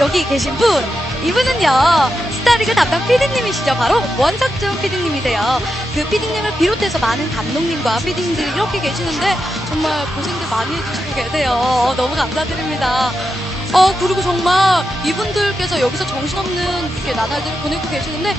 여기 계신 분. 이분은요, 스타리그 담당 PD님이시죠. 바로 원석준 PD님이세요. 그 PD님을 비롯해서 많은 감독님과 PD님들이 이렇게 계시는데, 정말 고생들 많이 해주시고 계세요. 어, 너무 감사드립니다. 어, 그리고 정말 이분들께서 여기서 정신없는 이렇게 나날들을 보내고 계시는데,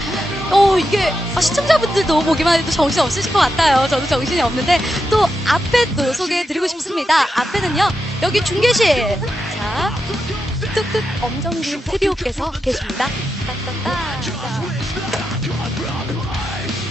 어, 이게, 아, 시청자분들도 보기만 해도 정신 없으실 것 같아요. 저도 정신이 없는데, 또 앞에 또 소개해드리고 싶습니다. 앞에는요, 여기 중계실. 자, 뚝뚝 엄정님 TVO께서 계십니다.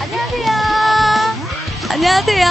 안녕하세요. 안녕하세요.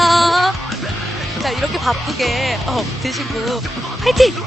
자, 이렇게 바쁘게, 어, 드시고, 화이팅!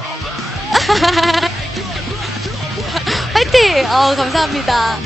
화이팅! 어, 감사합니다.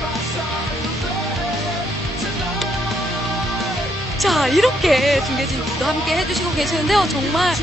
자, 이렇게 중계진들도 함께 해주시고 계시는데요. 정말,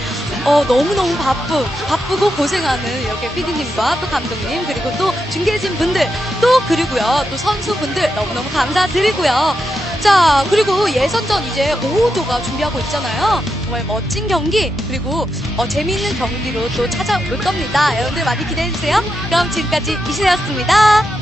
어, 너무너무 바쁘, 바쁘고 고생하는 이렇게 PD님과 또 감독님, 그리고 또 중계진 분들, 또 그리고요, 또 선수분들 너무너무 감사드리고요. 자, 그리고 예선전 이제 5호조가 준비하고 있잖아요. 정말 멋진 경기, 그리고 어, 재미있는 경기로 또 찾아올 겁니다. 여러분들 많이 기대해주세요. 그럼 지금까지 이신혜였습니다.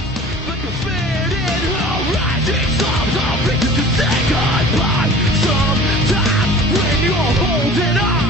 네,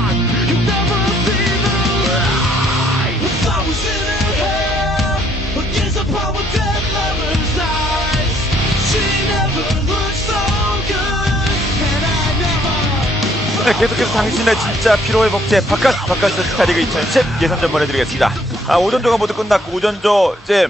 계속해서 당신의 진짜 피로회복제 바깥 바깥스 스타리그 2010 예선전 보내드리겠습니다. 아, 오전조가 모두 끝났고 오전조 이제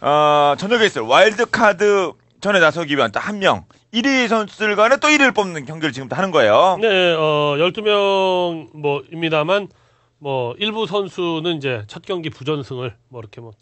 어, 저녁에 있을 와일드카드 전에 나서기 위한 딱한명 1위 선수들 간에 또 1위를 뽑는 경기를 지금 하는 거예요. 네, 어, 12명 뭐 입니다만 뭐 일부 선수는 이제 첫 경기 부전승을 뭐 이렇게 뭐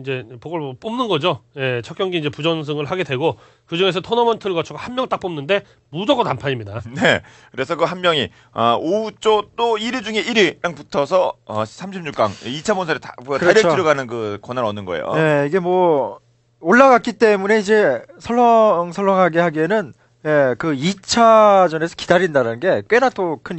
이제 복을 뭐 뽑는 거죠. 예, 첫 경기 이제 부전승을 하게 되고 그 중에서 토너먼트를 거쳐서 한명 딱 뽑는데 무조건 단판입니다. 네. 그래서 그 한 명이 어, 오후조 또 1위 중에 1위랑 붙어서 어, 36강 2차 본선에 다, 뭐 그렇죠. 다이렉트로 가는 그 권한을 얻는 거예요. 네, 이게 뭐 올라갔기 때문에 이제 설렁설렁하게 하기에는 예, 그 2차전에서 기다린다는 게 꽤나 또 큰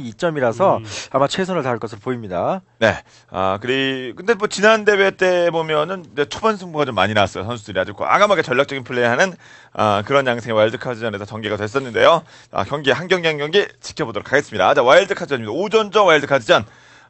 이점이라서 음. 아마 최선을 다할 것으로 보입니다. 네. 아, 그리, 근데 뭐 지난 대회 때 보면은 초반 승부가 좀 많이 났어요. 선수들이 아주 과감하게 전략적인 플레이하는 아, 그런 양상의 와일드카드전에서 전개가 됐었는데요. 아, 경기 한 경기 한 경기 지켜보도록 하겠습니다. 자, 와일드카드전입니다. 오전저 와일드카드전.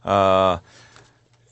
아,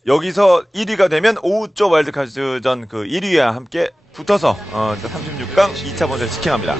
여기서 1위가 되면 오후조 와일드카드전 그 1위와 함께 붙어서 어, 36강 2차 본선을 직행합니다.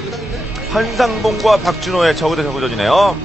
한상봉과 박준호의 저그 대 저그전이네요.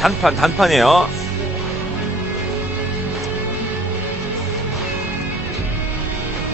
단판 단판이에요.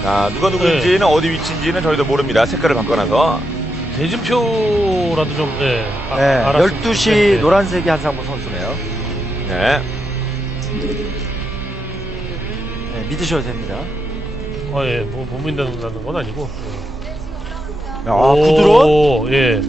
자 누가 누구인지는 어디 위치인지는 저희도 모릅니다. 색깔을 바꿔놔서 대진표라도 좀 예, 아, 네, 알았으면 12시 좋겠는데. 노란색이 한상무 선수네요. 네. 네, 믿으셔도 됩니다. 어, 예, 뭐, 못 믿는다는 건 아니고. 아? 오, 예.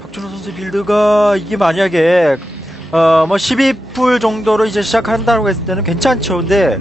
박준호 선수 빌드가 이게 만약에 어 뭐 12풀 정도로 이제 시작한다고 했을 때는 괜찮죠. 근데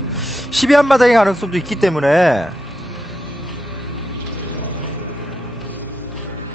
12 앞마당의 가능성도 있기 때문에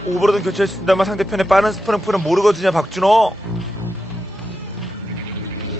오버로드 교체했습니다만 상대편의 빠른 spawning pool은 모르거든요. 박준호.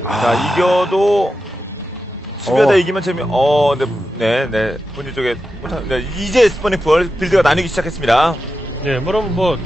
자 이겨도 수비하다 어. 이기면 재미. 어, 네, 네, 네. 본인 쪽에. 네, 이제 spawning pool build가 나뉘기 시작했습니다. 예, 그럼 뭐,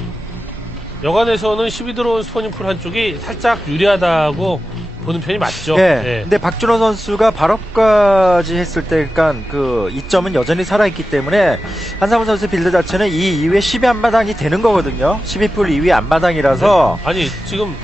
여간에서는 12 드론 spawning pool 한쪽이 살짝 유리하다고 보는 편이 맞죠. 예. 예. 근데 박준호 선수가 발업까지 했을 때, 그러니까 그 이점은 여전히 살아있기 때문에 한상봉 선수 build 자체는 이 이후에 12 앞마당이 되는 거거든요. 12풀 이후에 앞마당이라서 아니, 지금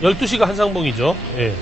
12시가 한상봉이죠. 예. 네.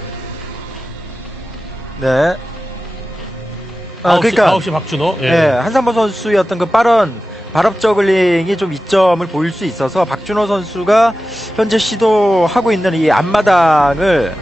아, 9시, 그러니까 9시 박준호. 예. 예, 한상봉 선수의 어떤 그 빠른 발업 저글링이 좀 이점을 보일 수 있어서 박준호 선수가 현재 시도하고 있는 이 앞마당을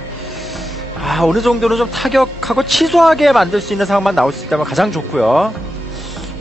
아, 어느 정도는 좀 타격하고 취소하게 만들 수 있는 상황만 나올 수 있다면 가장 좋고요.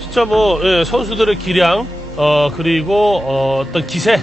진짜 뭐, 예, 선수들의 기량, 어, 그리고, 어, 어떤 기세,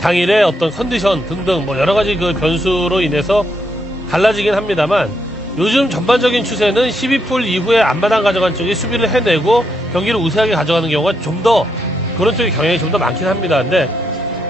당일의 어떤 컨디션 등등, 뭐, 여러 가지 그 변수로 인해서 달라지긴 합니다만, 요즘 전반적인 추세는 12풀 이후에 앞마당 가져간 쪽이 수비를 해내고 경기를 우세하게 가져가는 경우가 좀 더 그런 쪽의 경향이 좀 더 많긴 합니다. 근데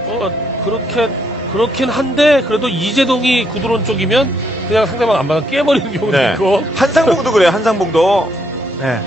어, 그렇게 그렇긴 한데 그래도 이재동이 구드론 쪽이면 그냥 상대방 앞마당 깨버리는 경우도 네. 있고 한상봉도 그래요. 한상봉도. 네.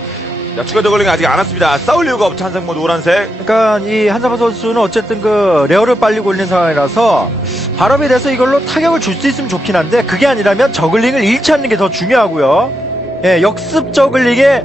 자, 추가 저글링 아직 안 왔습니다. 싸울 이유가 없죠. 한상봉 노란색. 그러니까 이 한상봉 선수는 어쨌든 그 lair를 빨리 올린 상황이라서 발업이 돼서 이걸로 타격을 줄 수 있으면 좋긴 한데 그게 아니라면 저글링을 잃지 않는 게 더 중요하고요. 예, 역습 저글링에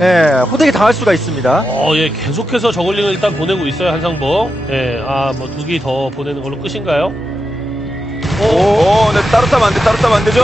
예, 호되게 당할 수가 있습니다. 어, 예, 계속해서 저글링을 일단 보내고 있어요, 한상봉. 예, 아, 뭐, 두개더 보내는 걸로 끝인가요? 오, 오, 네, 따로 따면 안 돼, 따로 따면 안 되죠?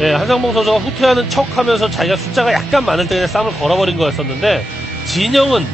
예, 한상봉 선수가 후퇴하는 척 하면서 자기가 숫자가 약간 많을 때 싸움을 걸어버린 거였었는데, 진영은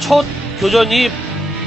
첫 교전이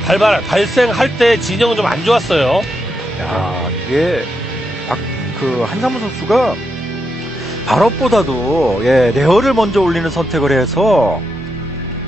발발, 발생할 때 진영은 좀 안 좋았어요. 야, 이게 박, 그 한상봉 선수가 발업보다도 예, lair를 먼저 올리는 선택을 해서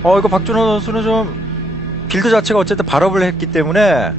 어 이거 박준호 선수는 좀 build 자체가 어쨌든 발업을 했기 때문에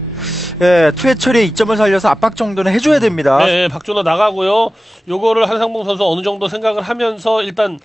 예, two hatchery에 이점을 살려서 압박 정도는 해줘야 됩니다. 예, 예, 박준호 나가고요. 요거를 한상봉 선수 어느 정도 생각을 하면서 일단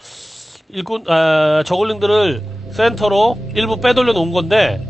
일꾼, 아, 저글링들을 센터로 일부 빼돌려 놓은 건데,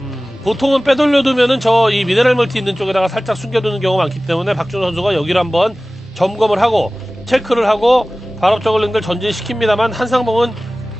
음, 보통은 빼돌려두면은 저 이 미네랄 멀티 있는 쪽에다가 살짝 숨겨두는 경우가 많기 때문에 박준호 선수가 여기를 한번 점검을 하고 체크를 하고 발업 저글링들 전진시킵니다만 한상봉은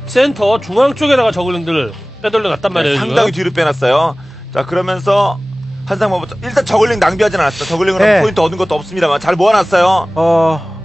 센터 중앙 쪽에다가 저글링들을 빼돌려 놨단 말이에요. 네. 상당히 뒤로 빼놨어요. 자, 그러면서 한상봉부터 일단 저글링 낭비하진 않았어. 저글링으로 네. 포인트 얻은 것도 없습니다만 잘 모아놨어요. 어,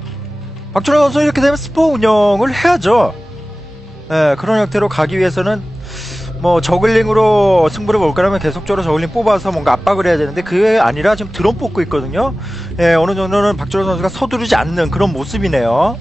박준호 선수 이렇게 되면 스포 운영을 해야죠. 예, 그런 형태로 가기 위해서는 뭐 저글링으로 승부를 볼 거라면 계속적으로 저글링 뽑아서 뭔가 압박을 해야 되는데 그게 아니라 지금 드론 뽑고 있거든요. 예, 어느 정도는 박준호 선수가 서두르지 않는 그런 모습이네요.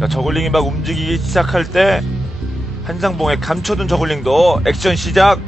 자, 저글링이 막 움직이기 시작할 때 한상봉의 감춰둔 저글링도 액션 시작.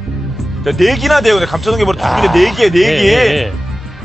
자, 네 개나 돼요. 근데 감춰둔 게 뭐라 두 개인데 네 개, 네 예, 개. 예, 예.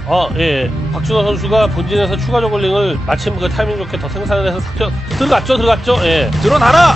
어, 예. 박준호 선수가 본진에서 추가 저글링을 마침 그 타이밍 좋게 더 생산해서 삭제, 들어갔죠, 들어갔죠, 예. 하나!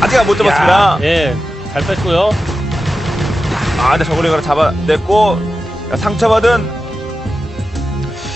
아직 못 잡았습니다. 예. 잘 뺐고요. 아, 근데 저글링 하나 잡아냈고, 야, 상처받은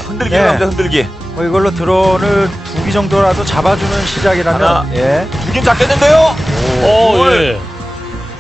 흔들기 예. 합니다, 흔들기. 뭐 이걸로 드론을 두 기 정도라도 잡아주는 시작이라면 하나. 예. 두긴 잡겠는데요? 어, 뭘. 예.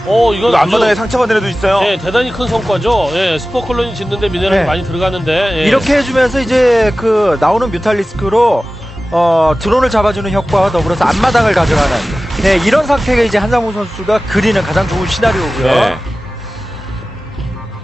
어, 이건 앞마당에 아주, 상처받은 애도 있어요. 예, 대단히 큰 성과죠. 예, 스포 콜로니 짓는데 미네랄이 네. 많이 들어가는데. 예. 이렇게 해주면서 이제 그 나오는 뮤탈리스크로 어, 드론을 잡아주는 효과와 더불어서 앞마당을 가져가는 네, 이런 상태가 이제 한상무 선수가 그리는 가장 좋은 시나리오고요. 네.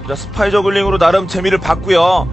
자, 스파이 저글링으로 나름 재미를 봤고요.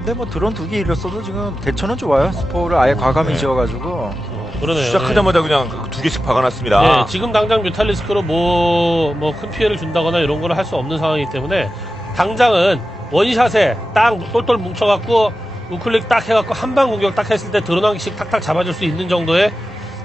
근데 뭐 드론 두 개 잃었어도 지금 대처는 좋아요. 스포를 아예 과감히 네. 지어가지고 어, 그러네요. 시작하자마자 그냥 두 개씩 박아놨습니다. 예, 지금 당장 뮤탈리스크로 뭐, 뭐 큰 피해를 준다거나 이런 거를 할수 없는 상황이기 때문에 당장은 원샷에 딱 똘똘 뭉쳐갖고 우클릭 딱 해갖고 한 방 공격 딱 했을 때 드론 한 개씩 탁탁 잡아줄 수 있는 정도의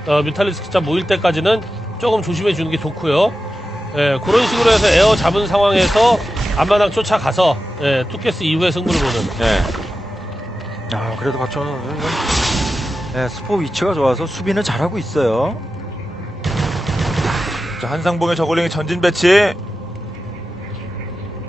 어, 뮤탈리스크 자 모일 때까지는 조금 조심해 주는 게 좋고요. 예, 그런 식으로 해서 에어 잡은 상황에서 앞마당 쫓아가서 예, two gas 이후에 승부를 보는 네. 아 그래도 박준호 선수는 네, 스포 위치가 좋아서 수비는 잘하고 있어요. 자, 한상봉의 저글링의 전진 배치.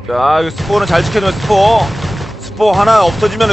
자, 이거 스포는 잘 지켜주면 스포. 스포 하나 없어지면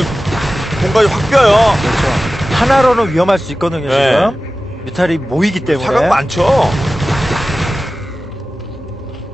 공간이 확 비어요. 그렇죠. 하나로는 위험할 수 있거든요 네. 지금 뮤탈이 모이기 때문에. 사각 많죠.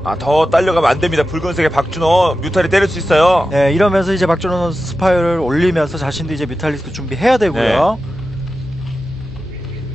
아, 더 딸려가면 안 됩니다. 붉은색의 박준호 뮤탈이 때릴 수 있어요. 네, 이러면서 이제 박준호 선수 스파이어를 올리면서 자신도 이제 뮤탈리스크 준비해야 되고요.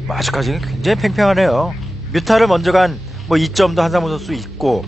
뭐 아직까지는 굉장히 팽팽하네요. 뮤탈을 먼저 간뭐 2점도 한상무 선수 있고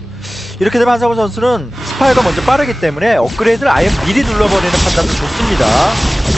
이렇게 되면 한상무 선수는 스파이가 먼저 빠르기 때문에 업그레이드를 아예 미리 눌러버리는 판단도 좋습니다.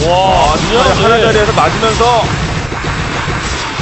와 아, 하나 예. 자리에서 맞으면서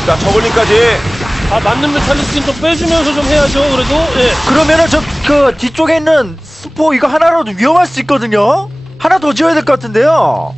자, 저글링까지 아 맞는 뮤탈리스크는 좀 빼주면서 좀 해야죠 그래도 예. 그러면은 저 그 뒤쪽에 있는 스포 이거 하나로도 위험할 수 있거든요. 하나 더 지어야 될 것 같은데요.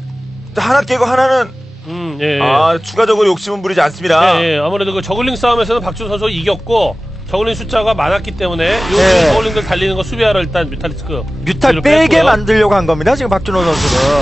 자, 하나 깨고 하나는 음, 예. 아, 추가적으로 욕심은 부리지 않습니다. 예, 예. 아무래도 그 저글링 싸움에서는 박준 선수가 이겼고 저글링 숫자가 많았기 때문에 요 네. 저글링들 달리는 거 수비하러 일단 뮤탈리스크 뮤탈 빼게 뺐고요. 만들려고 한 겁니다. 지금 박준호 선수는.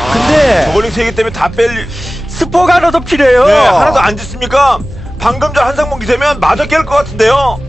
아, 근데 저글링 세기 때문에 다 뺄. 스포가 하나 더 필요해요. 네, 하나도 안 짓습니까? 방금 전 한상봉 기세면 마저 깰 것 같은데요.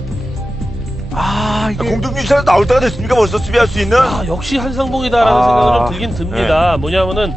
아 이게 공중 유찰 나올 때가 됐습니까? 벌써 수비할 수 있는. 아, 역시 한상봉이다라는 아. 생각은 좀 들긴 듭니다. 뭐냐면은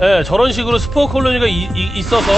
예, 저런 식으로 스포 콜로니가 이- 이- 있어서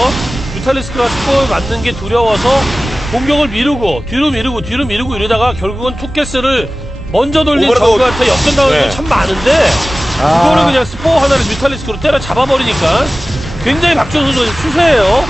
뮤탈리스크가 스포를 맞는 게 두려워서 공격을 미루고 뒤로 미루고 뒤로 미루고 이러다가 결국은 투캐스를 먼저 돌린. 적한테 역전당하는 네. 게참 많은데 아. 이거를 그냥 스포 하나를 뮤탈리스크로 때려 잡아버리니까 굉장히 박준호 선수 수세예요.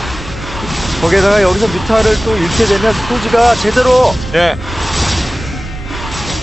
거기에다가 여기서 뮤타를 또 잃게 되면 스포츠가 제대로 예.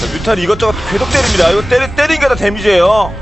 자, 뮤탈 이것저것 계속 때립니다. 이거 때리, 때린 게 다 데미지예요.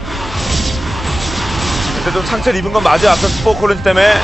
근데 좀 상처를 입은 건 맞아요. 아까 스포콜렌 때문에.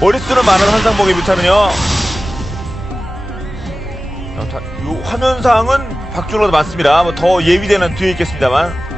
머릿수는 많은 한상봉의 뮤탈은요. 자, 다- 요 화면상은 박준호도 많습니다. 뭐 더 예비되는 뒤에 있겠습니다만.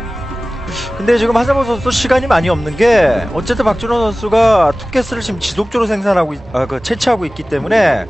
근데 지금 한상호 선수 시간이 많이 없는 게 어쨌든 박준호 선수가 투캐스를 지금 지속적으로 생산하고 있- 아, 그 채취하고 있기 때문에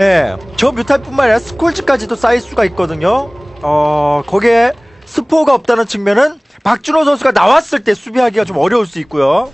예, 저 뮤탈뿐만 아니라 스콜즈까지도 쌓일 수가 있거든요. 어 거기에 스포가 없다는 측면은 박준호 선수가 나왔을 때 수비하기가 좀 어려울 수 있고요.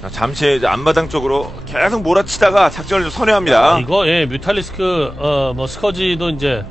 자, 잠시 이제 앞마당 쪽으로 계속 몰아치다가 작전을 좀 선회합니다. 이거 예 뮤탈리스크 어 뭐 스커지도 이제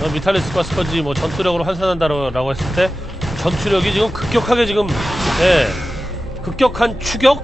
어, 뮤탈리스크와 스커지 뭐 전투력으로 환산한다라고 했을 때 전투력이 지금 급격하게 지금 예 급격한 추격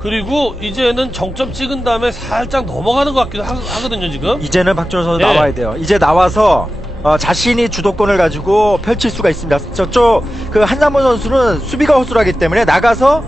그리고 이제는 정점 찍은 다음에 살짝 넘어가는 것 같기도 하, 거든요 지금 이제는 박준호 선수 예. 나와야 돼요. 이제 나와서 어, 자신이 주도권을 가지고 펼칠 수가 있습니다. 저쪽 그 한상모 선수는 수비가 허술하기 때문에 나가서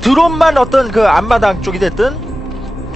드론만 어떤 그 앞마당 쪽이 됐든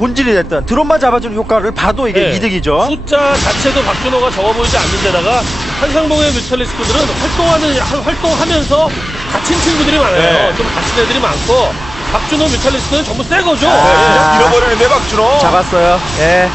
본질이 됐든 드론만 잡아주는 효과를 봐도 이게 예. 이득이죠. 숫자 자체도 박준호가 적어 보이지 않는 데다가 한상봉의 뮤탈리스크들은 활동하는 하- 활동하면서 다친 친구들이 많아요. 네. 좀 다친 애들이 많고 박준호 뮤탈리스크는 전부 새 거죠. 네, 아. 그냥 잃어버리는데 박준호. 잡았어요. 예.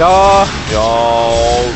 야, 야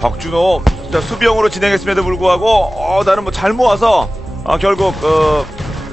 박준호 진짜 수비형으로 진행했음에도 불구하고 어, 나는 뭐 잘 모아서 아, 결국 어,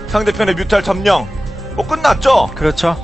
상대편의 뮤탈 점령 뭐 끝났죠. 그렇죠.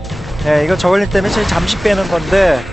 예, 이거 저걸림 때문에 지금 잠시 빼는 건데.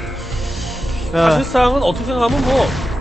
어, 사실상은 어떻게 생각하면 뭐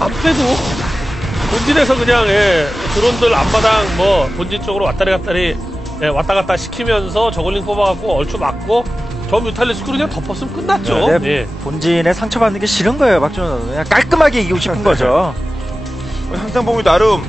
안 빼도 본진에서 그냥 예, 드론들 앞마당 뭐 본진 쪽으로 왔다리 갔다리 예, 왔다 갔다 시키면서 저글링 뽑아갖고 얼추 막고 저 뮤탈리스크로 그냥 덮었으면 끝났죠. 네, 예. 본진에 상처받는 게 싫은 거예요, 박준호. 그냥 깔끔하게 이기고 싶은 거죠. 항상 보면 나름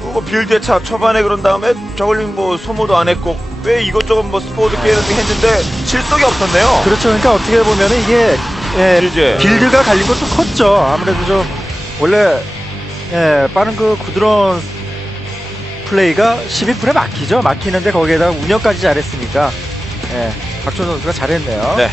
뭐 빌드의 차 초반에 그런 다음에 저글링 뭐 소모도 안 했고 왜 이것저것 뭐 스포드 등 했는데 실속이 없었네요. 그렇죠. 그러니까 어떻게 보면은 이게 예, 빌드. 빌드가 갈린 것도 컸죠. 아무래도 좀 원래 예, 빠른 그 구드론 플레이가 12풀에 막히죠. 막히는데 거기에다가 운영까지 잘했으니까 예, 박준호 선수가 잘했네요. 네.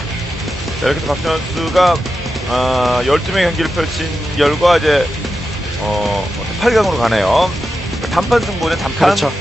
자, 이렇게 박준호 선수가 어, 12명의 경기를 펼친 결과 이제 어, 8강으로 가네요. 단판 승부는 단판 그렇죠.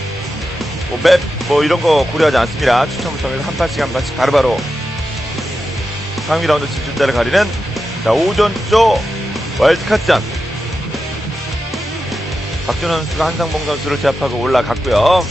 뭐 맵, 뭐 이런 거 고려하지 않습니다. 추첨을 통해서 한 판씩 한 판씩 바로바로 상위 라운드 진출자를 가리는 자, 오전조 와일드카트전. 박준호 선수가 한상봉 선수를 제압하고 올라갔고요.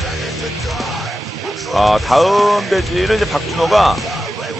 아, 다음 배지를 이제 박준호가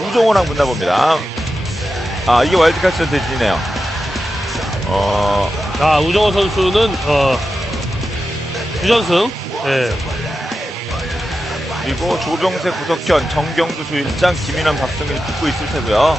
우종호랑 붙나봅니다. 아, 이게 와일드카트전 대진이네요. 어, 아 우정호 선수는 어, 유전승. 예. 그리고 조병세, 구석현, 정경두, 조일장, 김인환, 박성균이 붙고 있을 테고요.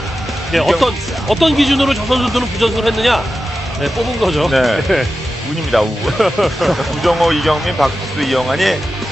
네, 어떤 어떤 기준으로 저 선수들은 부전승을 했느냐? 네, 뽑은 거죠. 네. 운입니다, 우. 우정호, 이경민, 박수, 이영환이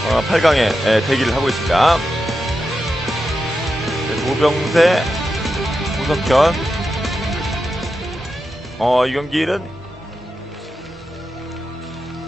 어, 8강에 대기를 하고 있습니다. 네, 조병세, 구석현. 어, 이 경기는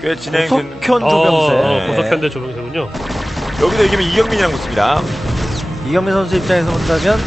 꽤 진행. 고석현 어, 조병세. 어, 고석현 대 조병세군요. 여기서 이기면 이경민이랑 붙습니다. 이경민 선수 입장에서 본다면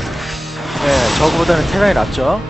예, 저거보다는 테란이 낫죠.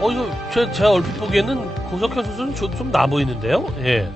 어 이거 제, 제가 얼핏 보기에는 고석현 선수는 좀, 좀 나 보이는데요. 예.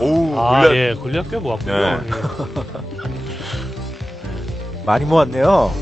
오우, 아, 골리앗. 예, 골리앗 꽤 모았군요. 네. 예. 많이 모았네요.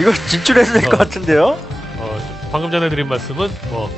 이거 진출해도 될것 어. 같은데요. 어, 방금 전에 드린 말씀은 뭐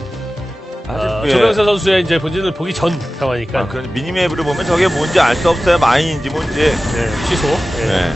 아, 예. 조병세 선수의 이제 본진을 보기 전 상황이니까 아, 그런 미니맵으로 보면 저게 뭔지 알 수 없어요. 마인인지 뭔지. 예, 취소. 예. 네.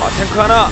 아, 탱크 하나.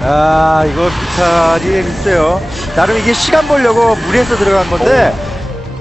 아 이거 비탈이 글쎄요. 나름 이게 시간 벌려고 무리해서 들어간 건데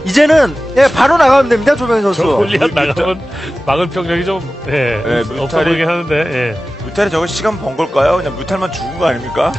이제는 예, 바로 나가면 됩니다 조병희 저 선수. 골리앗. 나가면 막을 병력이 좀 예, 네, 없- 뮤탈이- 없어 보이긴 하는데 예. 뮤탈이 저거 시간 번 걸까요? 그냥 뮤탈만 죽은 거 아닙니까?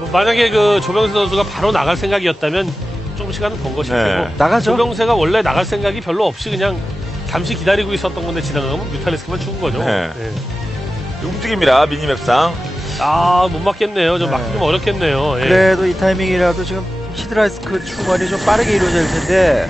뭐 만약에 그 조병세 선수가 바로 나갈 생각이었다면 좀 시간을 번 것일 네. 테고 나가죠. 조병세가 원래 나갈 생각이 별로 없이 그냥 잠시 기다리고 있었던 건데 지나가면 뮤탈리스크만 죽은 거죠. 네. 예. 움직입니다. 미니맵상. 아, 못 막겠네요. 좀 네. 막기 좀 어렵겠네요. 예. 그래도 이 타이밍이라도 지금 히드라리스크 충원이 좀 빠르게 이루어질 텐데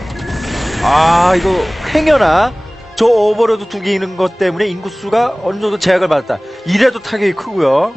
아 이거 행여나 저 오버로드 두 개 있는 것 때문에 인구수가 어느 정도 제약을 받았다. 이래도 타격이 크고요.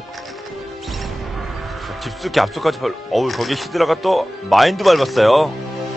깊숙이 앞서까지 발. 어우 거기 히드라가 또 마인드 밟았어요.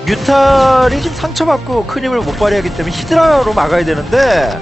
뮤탈이 지금 상처받고 큰 힘을 못 발휘하기 때문에 히드라로 막아야 되는데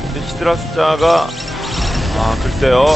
근데 히드라 숫자가 아 글쎄요.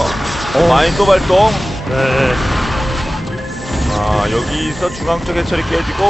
마인드 발동. 네. 아 여기서 중앙 쪽 해철이 깨지고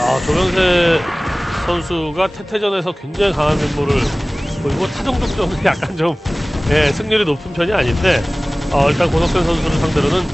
아, 조병세 선수가 태태전에서 굉장히 강한 면모를 보이고 타정적전은 약간 좀 예, 승률이 높은 편이 아닌데 어, 일단 고석현 선수를 상대로는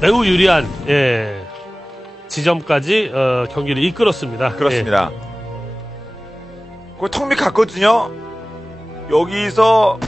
매우 유리한 예, 지점까지 어, 경기를 이끌었습니다. 그렇습니다. 그 턱밑 갔거든요. 여기서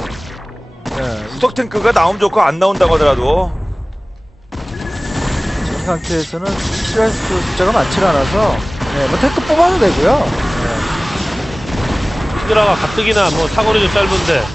네, 후속 탱크가 나오면 좋고 안 나온다고 하더라도 지금 상태에서는 히드라이스크 숫자가 많지 않아서 네, 뭐 탱크 뽑아도 되고요. 예, 히드라가 가뜩이나 뭐 사거리 좀 짧은데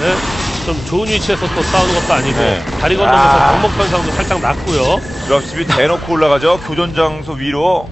예, 좀 좋은 위치에서 또 싸우는 것도 아니고 네. 다리 건너면서 아. 병목 현상도 살짝 났고요. 드랍십이 대놓고 올라가죠. 교전 장소 위로.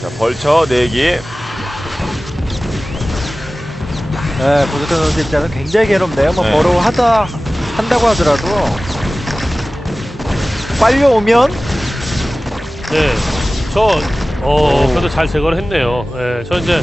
자, 벌쳐 내기. 네, 고석현 선수 입장은 굉장히 괴롭네요. 뭐 네. 뭐로 하다 한다고 하더라도 빨려 오면 네, 저, 어, 그래도 잘 제거를 했네요. 예, 저 이제,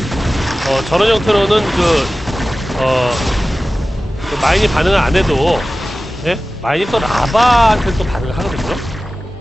어, 저런 형태로는 그, 어, 그 마인이 반응을 안 해도, 예? 마인이 또 라바한테 또 반응을 하거든요.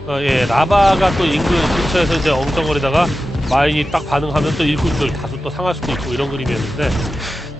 어, 예, 라바가 또 인근 근처에서 이제 엉덩거리다가 마인이 딱 반응하면 또 일꾼들 다수 또 상할 수도 있고 이런 그림이었는데,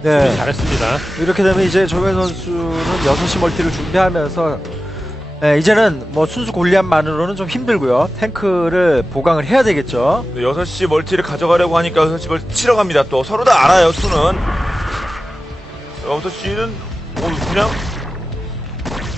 네, 잘했습니다. 이렇게 되면 이제 조현 선수는 6시 멀티를 준비하면서 네, 이제는 뭐 순수 골리앗만으로는 좀 힘들고요. 탱크를 보강을 해야 되겠죠. 6시 멀티를 가져가려고 하니까 6시 멀티 치러 갑니다. 또 서로 다 알아요, 수는. 6시는 어, 그냥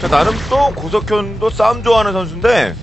자, 나름 또 고석현도 싸움 좋아하는 선수인데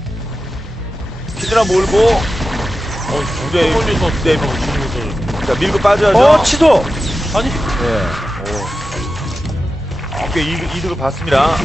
히드라 몰고 어, 네, 홀리서 네, 네. 자, 밀고 빠져야죠. 어, 치도! 아니, 네. 꽤 이득, 이득을 봤습니다.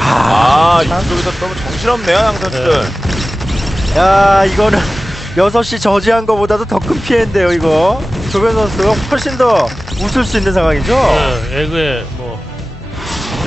아, 이쪽에서 너무 정신없네요, 양 선수들. 야, 이거는 6시 저지한 것보다도 더 큰 피해인데요, 이거. 조현 선수가 훨씬 더 웃을 수 있는 상황이죠? 네, 에그에 뭐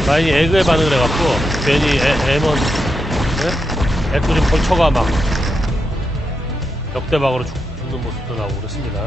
마인이 에그에 반응을 해갖고 괜히 에, 에먼 네? 애꾸좀 벌쳐가 막 역대박으로 죽, 는 모습도 나오고 그렇습니다.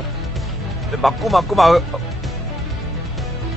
근데 맞고 맞고 막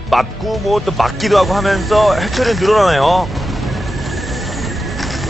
맞고 뭐 또 맞기도 하고 하면서 해철이 늘어나네요.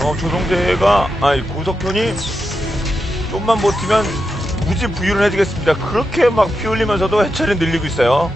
어, 조성재가 아니 고석현이 좀만 버티면 무지 부유를 해주겠습니다. 그렇게 막 피 흘리면서도 해철이 늘리고 있어요.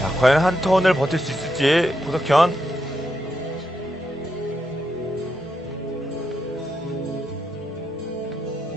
자, 과연 한 턴을 버틸 수 있을지 고석현.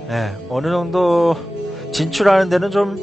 네, 어느 정도 진출하는 데는 좀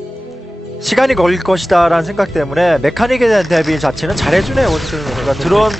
시간이 걸릴 것이다라는 생각 때문에 메카닉에 대한 대비 자체는 잘해주네요. 선수가 드론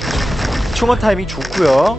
충원 타이밍 좋고요.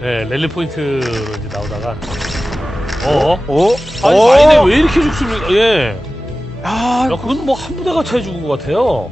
네, 랠리 포인트로 이제 나오다가 어? 오, 아니 오! 마인이 왜 이렇게 죽습니까? 예. 아, 야, 그건 뭐 한 부대가 차에 죽은 것 같아요.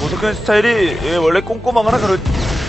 고석현 스타일이 예, 원래 꼼꼼하거나 그런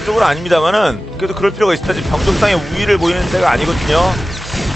쪽은 아닙니다만은 그래도 그럴 필요가 있습니다. 지금 병력상의 우위를 보이는 데가 아니거든요.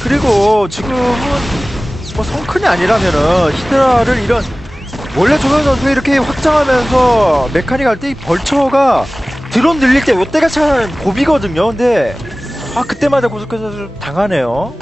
그리고 지금은 뭐 성큰이 아니라면은 히드라를 이런 원래 조현 선수가 이렇게 확장하면서 메카닉 할때이 벌처가 드론 늘릴 때 요때가 참 고비거든요. 근데 아 그때마다 고속현 선수 당하네요.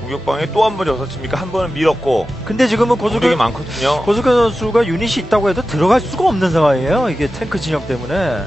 공격방에 또 한번 여섯 칩니까? 한 번은 밀었고 근데 지금은 고속현 많거든요. 고속현 선수가 유닛이 있다고 해도 들어갈 수가 없는 상황이에요. 이게 탱크 진영 때문에.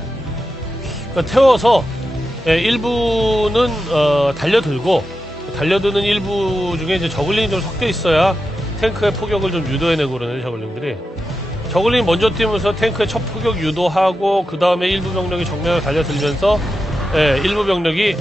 그러니까 태워서 예, 일부는 어, 달려들고 달려드는 일부 중에 이제 저글링이 좀 섞여 있어야 탱크의 포격을 좀 유도해내고 그러는 저글링들이 저글링 먼저 뛰면서 탱크의 첫 포격 유도하고 그 다음에 일부 병력이 정면을 달려들면서 예, 일부 병력이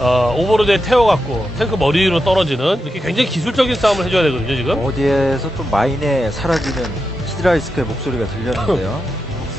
어, 오버로드에 태워갖고 탱크 머리 위로 떨어지는 이렇게 굉장히 기술적인 싸움을 해줘야 되거든요 지금. 어디에서 또 마인에 사라지는 히드라이스크의 목소리가 들렸는데요.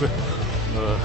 어,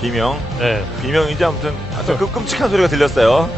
비명. 예, 비명이지 아무튼 아주 그 끔찍한 소리가 들렸어요.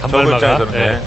저거 단발마가. 입장에서는. 예. 네.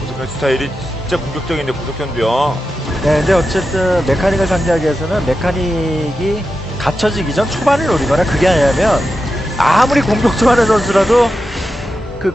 고속현 스타일이 진짜 공격적인데 고속현도요. 네, 근데 어쨌든 메카닉을 상대하기 위해서는 메카닉이 갖춰지기 전 초반을 노리거나 그게 아니라면 아무리 공격수하는 선수라도 그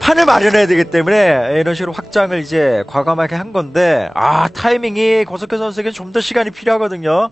판을 마련해야 되기 때문에 이런 식으로 확장을 이제 과감하게 한 건데 아 타이밍이 고석현 선수에게 좀 더 시간이 필요하거든요.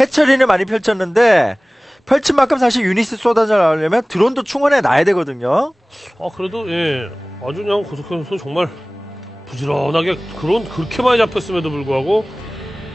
해처리는 많이 펼쳤는데 펼친 만큼 사실 유닛이 쏟아져 나오려면 드론도 충원해 놔야 되거든요. 아 그래도 예 아주 그냥 고속현 선수 정말 부지런하게 그런 그렇게 많이 잡혔음에도 불구하고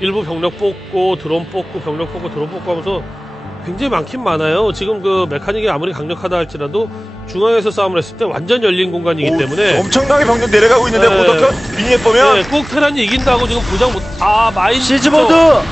일부 병력 뽑고 드론 뽑고 병력 뽑고 드론 뽑고 하면서 굉장히 많긴 많아요. 지금 그 메카닉이 아무리 강력하다 할지라도 중앙에서 싸움을 했을 때 완전 열린 공간이기 오, 때문에 엄청나게 병력 내려가고 있는데 네. 고속현 미니에 보면 예, 꼭 테란이 이긴다고 지금 보장 못. 아 마인 시즈보드 쪽,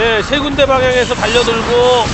예, 세 군데 방향에서 달려들고.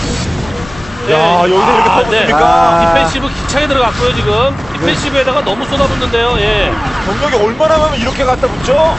예, 야, 여기서 이렇게 퍼붓습니까? 아. 디펜시브 기차에 들어갔고요 지금. 디펜시브에다가 너무 쏟아붓는데요. 예. 병력이 얼마나 많으면 이렇게 갖다 붙죠?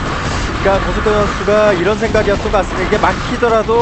그러니까 고석현 선수가 이런 생각이었던 것 같습니다. 이게 막히더라도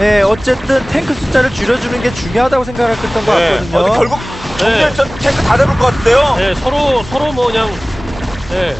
예, 어쨌든 탱크 숫자를 줄여주는 게 중요하다고 생각했던 것 네. 같거든요. 어, 근데 결국 정면전 탱크 다 잡을 것 같은데요. 예, 서로 서로 뭐 그냥 예,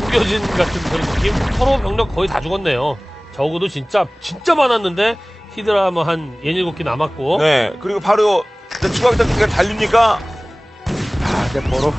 뭉겨진 같은 그런 느낌. 서로 병력 거의 다 죽었네요. 적어도 진짜 진짜 많았는데 히드라 뭐한 예닐곱 개 남았고. 네. 그리고 바로 이제 추가 탱크가 달립니까? 아, 네, 바로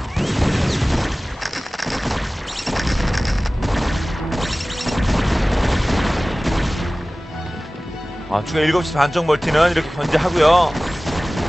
아, 중앙 7시 반쪽 멀티는 이렇게 견제하고요.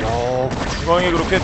어, 중앙에 그렇게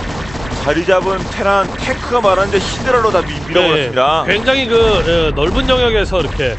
자리 잡은 테란 탱크가 많았는데 히드라로 다 미, 밀어버렸습니다. 네, 굉장히 그 어, 넓은 영역에서 이렇게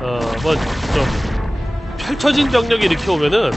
어 뭐 좀 펼쳐진 병력이 이렇게 오면은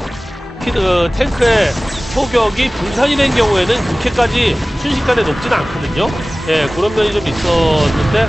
히드, 어, 탱크의 포격이 분산이 된 경우에는 그렇게까지 순식간에 녹진 않거든요. 예, 그런 면이 좀 있었는데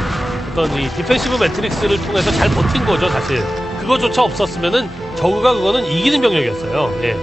어떤 이 디펜시브 매트릭스를 통해서 잘 버틴 거죠, 사실. 그거조차 없었으면은 저그가 그거는 이기는 병력이었어요. 예.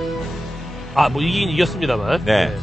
아, 뭐 이긴 이겼습니다만. 네. 예.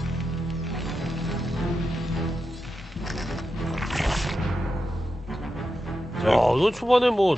자, 야, 너 초반에 뭐,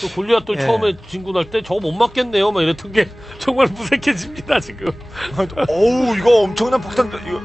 또 골리앗도 예. 처음에 진군할 때 저거 못 맞겠네요. 막 이랬던 게 정말 무색해집니다, 지금. 어우, 이거 엄청난 폭탄, 이거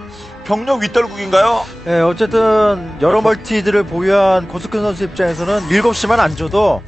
병력 윗달국인가요? 예, 어쨌든 여러 멀티들을 보유한 고석현 선수 입장에서는 7시만 안 줘도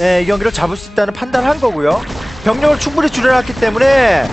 예, 이 경기를 잡을 수 있다는 판단을 한 거고요. 병력을 충분히 줄여놨기 때문에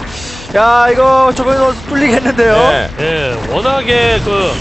야 이거 조건 선수 뚫리겠는데요. 네. 예, 워낙에 그,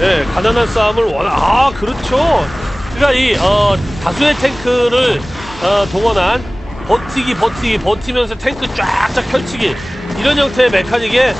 예, 가난한 싸움을 워낙, 아, 그렇죠. 그러니까 이, 어, 다수의 탱크를, 어, 동원한 버티기, 버티기, 버티면서 탱크 쫙쫙 펼치기. 이런 형태의 메카닉에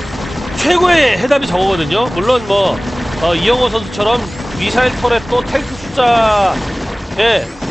최고의 해답이 저거거든요. 물론 뭐, 어, 이영호 선수처럼 미사일 터렛도 탱크 숫자에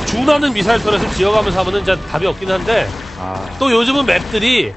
준하는 미사일 터렛을 지어가면서 하면은 이제 답이 없긴 한데, 아, 또 요즘은 맵들이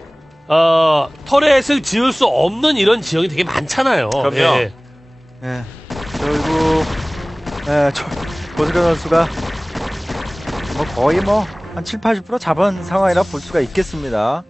어, 터렛을 지을 수 없는 이런 지형이 되게 많잖아요. 그럼요. 예. 예, 결국 예, 저, 고석현 선수가 뭐 거의 뭐 한 7, 80% 잡은 상황이라 볼 수가 있겠습니다.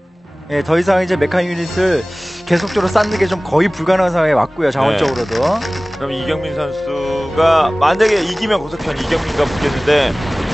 예, 더 이상 이제 메카닉 유닛을 계속적으로 쌓는 게 좀 거의 불가능한 상황에 왔고요, 자원적으로도. 그럼 이경민 선수가 만약에 이기면 고석현 이경민과 붙겠는데 어,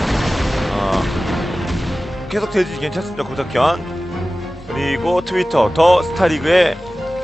계속 대지 괜찮습니다 고석현 그리고 트위터 더 스타리그에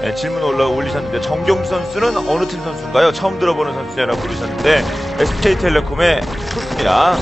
예, 질문 올라 올리셨는데 정경수 선수는 어느 팀 선수인가요? 처음 들어보는 선수냐라고 부르셨는데 SK텔레콤의 투수입니다.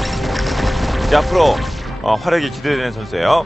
이제 앞으로 어, 활약이 기대되는 선수예요.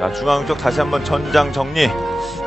자 중앙 쪽 다시 한번 전장 정리.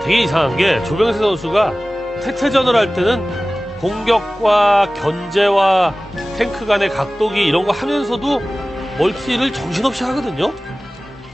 되게 이상한 게 조병세 선수가 태태전을 할 때는 공격과 견제와 탱크 간의 각도기 이런 거 하면서도 멀티를 정신없이 하거든요.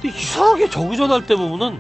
근데 이상하게 저그전 할 때 보면은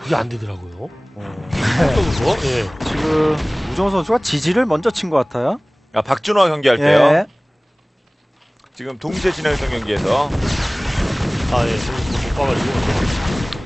그게 안 되더라고요. 어. 예. 지금 우정호 선수가 지지를 먼저 친 것 같아요. 아, 박준호와 경기할 예. 때요. 지금 동시에 진행했던 경기에서 아, 예. 지금 못 봐가지고.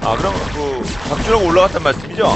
아 그럼 그 박준호가 올라갔단 말씀이죠?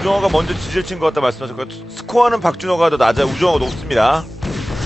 우정호가 먼저 지지를 친 것 같다 말씀하셨고 스코어는 박준호가 더 낮아요. 우정호가 높습니다.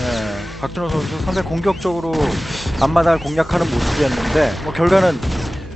네, 박준호 선수 상당히 공격적으로 앞마당을 공략하는 모습이었는데 뭐 결과는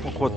뭐곧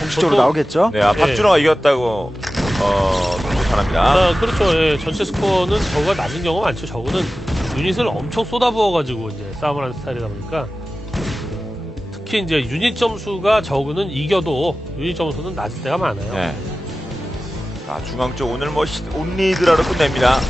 공식적으로 보통- 나오겠죠. 네, 아, 예. 박준호가 이겼다고 어, 전합니다. 아, 그렇죠. 예, 전체 스코어는 저거가 낮은 경우가 많죠. 저거는 유닛을 엄청 쏟아부어가지고 이제 싸움을 하는 스타일이다 보니까 특히 이제 유닛 점수가 적으는 이겨도 유닛 점수는 낮을 때가 많아요. 네. 아, 중앙 쪽 오늘 뭐 시- 온리드라로 끝냅니다.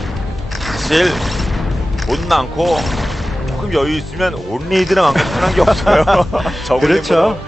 사실 돈 많고 조금 여유 있으면 온리드랑만큼 편한 게 없어요. 그렇죠.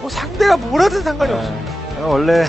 뭐 상대가 뭐라든 상관이 없어요. 네, 원래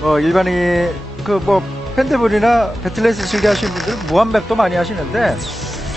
뭐 일반인 그뭐 팬데블이나 배틀넷을 즐겨 하시는 분들은 무한맵도 많이 하시는데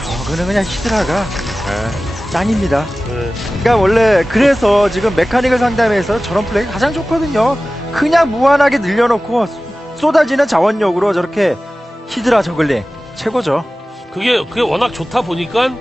저거는 그냥 히드라가 네. 짱입니다. 네. 그러니까 원래 그래서 지금 메카닉을 상담해서 저런 플레이가 가장 좋거든요. 그냥 무한하게 늘려놓고 쏟아지는 자원력으로 저렇게 히드라 저글링 최고죠. 그게 그게 워낙 좋다 보니까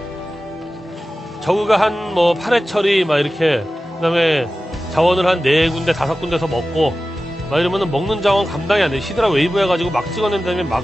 저그가 한 뭐 8해처리 막 이렇게 그다음에 자원을 한 네 군데 다섯 군데서 먹고 막 이러면은 먹는 자원 감당이 안 돼. 히드라 웨이브 해가지고 막 찍어낸 다음에 막,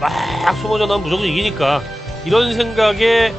막 소모전 하면 무조건 이기니까. 이런 생각에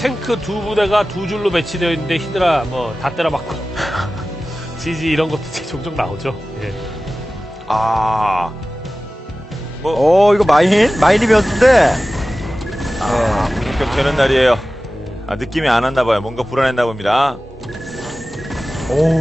탱크 두 부대가 두 줄로 배치되어 있는데 히드라 뭐 다 때려 맞고. 지지 이런 것도 종종 나오죠. 예. 아. 뭐, 어 이거 마인 마인이었는데 아, 본격 되는 날이에요. 아, 느낌이 안 왔나 봐요. 뭔가 불안했나 봅니다. 오.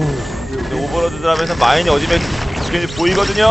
근데 오버로드 드라면서 마인이 어디 맥히는지 보이거든요.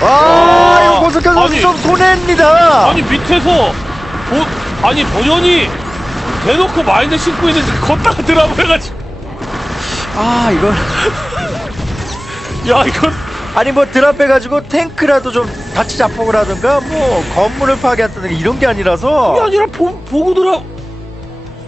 아 이거 고속현 선수 아니. 좀 손해입니다. 아니 밑에서 보, 아니 본연이 대놓고 마인드 싣고 있는데 걷다가 드라마 해가지고 아 이거 야 이건 아니 뭐 드랍 해가지고 탱크라도 좀 같이 자폭을 하든가 뭐 건물을 파괴한다든가 이런 게 아니라서. 그게 아니라 보, 보고 들어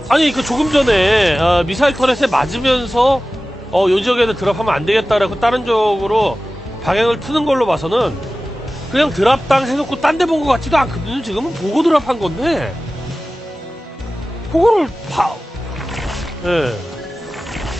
아니 그 조금 전에 어, 미사일 터렛에 맞으면서 어, 요 지역에는 드랍하면 안 되겠다라고 다른 쪽으로 방향을 트는 걸로 봐서는 그냥 드랍당 해놓고 딴 데 본 것 같지도 않거든요. 지금은 보고 드랍한 건데. 그거를 봐 예.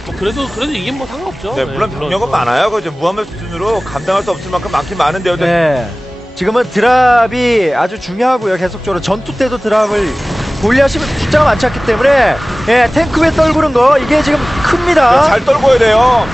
뭐 그래도 그래도 이게 뭐 상관없죠 네, 예, 물론 병력은 어. 많아요. 그죠? 무한맵 수준으로 감당할 수 없을 만큼 많긴 많은데요. 근데 네. 지금은 드랍이 아주 중요하고요. 계속적으로 전투 때도 드랍을 골리앗이 숫자가 많지 않기 때문에 예, 탱크 에 떨구는 거 이게 지금 큽니다. 잘 떨궈야 돼요.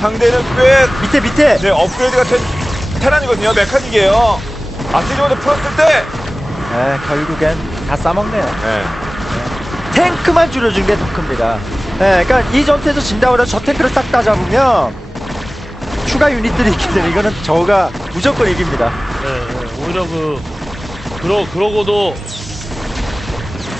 상대는 꽤 밑에 밑에 네, 업그레이드가 된 테란이거든요. 메카닉이에요. 아세리오드 풀었을 때 예, 결국엔 다 싸먹네요. 네. 탱크만 줄여준 게 더 큽니다. 예, 그러니까 이 전투에서 진다고 해서 저 탱크를 싹 다 잡으면 추가 유닛들이 있기 때문에 이거는 저가 무조건 이깁니다. 네, 네, 오히려 그 그러 그러고도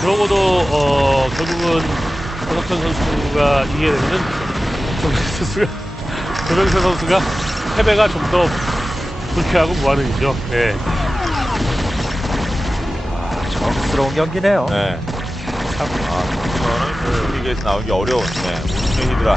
그러고도 어 결국은 고석현 선수가 이기게 되면은 조명세 선수가 조명세 선수가 패배가 좀 더 불쾌하고 무한은이죠. 예. 정스러운 경기네요. 네. 참, 아, 이거는 리그에서 나오기 어려운데. 우승의 히드라.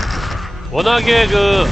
워낙에 그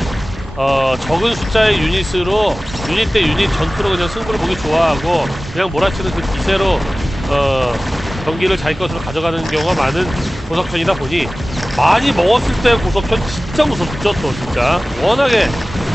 어, 적은 숫자의 유닛으로 유닛 대 유닛 전투로 그냥 승부를 보기 좋아하고 그냥 몰아치는 그 기세로 어, 경기를 자기 것으로 가져가는 경우가 많은 고석현이다 보니 많이 먹었을 때 고석현 진짜 무섭죠 또 진짜 워낙에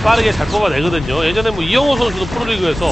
빠르게 잘 뽑아내거든요 예전에 뭐 이영호 선수도 프로리그에서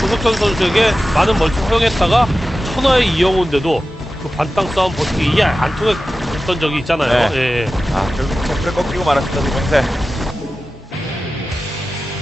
고석현 선수에게 많은 멀티 허용했다가 천하의 이영호인데도 그 반땅 싸움 버티기 이게 안 통했던 적이 있잖아요 네. 예, 예. 아, 결국 체크를 꺾이고 말았습니다, 조병세.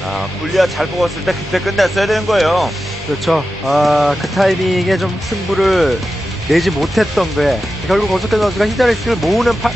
아, 굴리아 잘 뽑았을 때 그때 끝냈어야 되는 거예요. 그렇죠. 아, 그 타이밍에 좀 승부를 내지 못했던 거에 결국 고석현 선수가 히다리스를 모으는 파-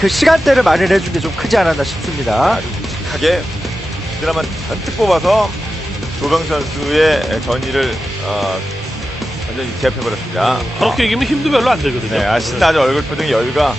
그 시간대를 마련해 준 게 좀 크지 않았나 싶습니다. 아주 묵직하게 히드라만 잔뜩 뽑아서 조병 선수의 전의를 어, 완전히 제압해버렸습니다. 저렇게 이기면 힘도 별로 안 들거든요. 네, 아, 신나죠. 얼굴 표정이 여유가.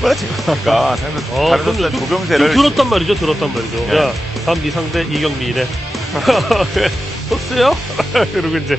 뭐라 지금니까 상대 어, 다른 그럼요. 선수는 좀- 조병세를 좀 들었단 말이죠, 들었단 말이죠. 네. 야, 다음 네 상대 이경민이래. 토스요? 이러고 이제.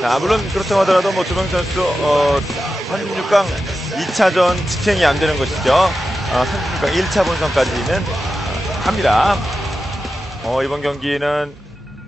자, 물론 그렇다고 하더라도 뭐 조병 선수 어, 36강 2차전 직행이 안 되는 것이죠. 어, 36강 1차 본선까지는 어, 합니다. 어, 이번 경기는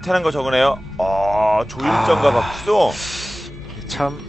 테란 거 적으네요. 어, 조일정과 아. 박수. 참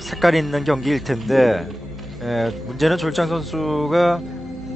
색깔 있는 경기일 텐데 예, 문제는 졸장 선수가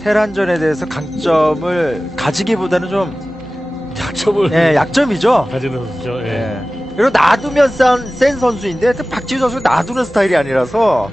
테란전에 대해서 강점을 가지기보다는 좀 약점을 예, 약점이죠. 가지는 선수죠. 예. 예. 그리고 놔두면 센, 센 선수인데 박지우 선수는 놔두는 스타일이 아니라서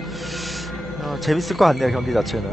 어, 재밌을 것 같네요 경기 자체는.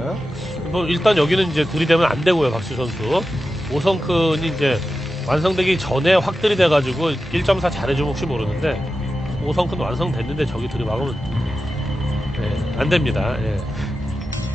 뭐 일단 여기는 이제 들이대면 안 되고요, 박수 선수. 오성큰이 이제 완성되기 전에 확 들이대가지고 1.4 잘해주면 혹시 모르는데 오성큰 완성됐는데 저기 들이막으면 예, 안 됩니다. 예.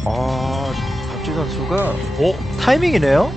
아 박지우 선수가 오, 타이밍이네요.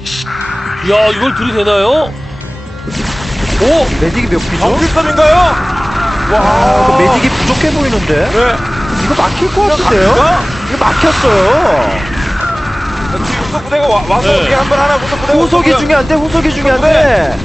야 이걸 들이대나요? 오, 매딕이 몇 피죠? 정필섭인가요? 와, 그 매딕이 부족해 보이는데 네. 이거 막힐 것 같은데요? 이거 막혔어요. 후속 부대가 와, 와서 네. 어떻게 한 번 하나 후속 부대가 후속이. 중요한데 후속이 중요한데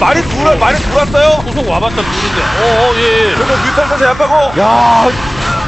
말이 돌아 말이 돌았어요. 후속 와봤자 둘인데. 어, 어, 예, 예. 그리고 뮤탄 제압하고 야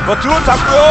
뭐 드론 잡고요.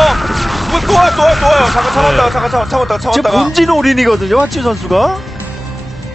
뭐또 와요 또 와요 또 와요. 잠깐 참았다가 네. 잠깐 참, 참았다가 지금 참았다가. 본진 올인이거든요 화치 선수가.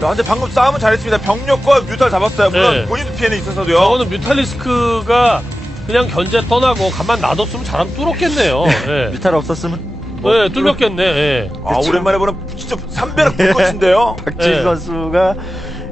야, 근데 방금 싸움은 잘했습니다. 병력과 뮤탈 잡았어요. 물론 네. 본인도 피해는 있어서도요. 저거는 뮤탈리스크가 그냥 견제 떠나고 가만 놔뒀으면 잘하면 뚫었겠네요. 예. 뮤탈 없었으면 네, 뚫렸겠네. 예. 아. 오랜만에 보는 진짜 삼배락 불꽃인데요. 박지우 네. 선수가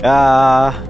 야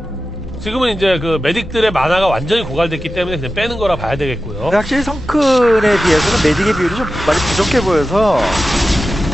지금은 이제 그 메딕들의 만화가 완전히 고갈됐기 때문에 그냥 빼는 거라 봐야 되겠고요. 확실히 성큰에 비해서는 매딕의 비율이 좀 많이 부족해 보여서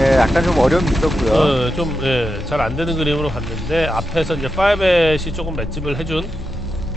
예, 약간 좀 어려움이 있었고요. 어, 좀, 예, 잘안 되는 그림으로 봤는데, 앞에서 이제 파이벳이 조금 맷집을 해준,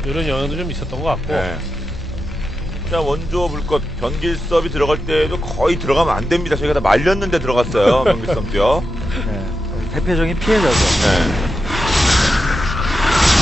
이런 영향도 좀 있었던 것 같고, 네. 자 원조 불꽃 변길섭이 들어갈 때도 거의 들어가면 안 됩니다. 저희가 다 말렸는데 들어갔어요. 변길섭도요. 예, 대표적인 피해자죠. 네.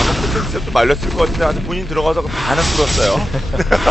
아마 포텐스도 말렸을 것 같은데 아직 본인 들어가서 반을 뚫었어요.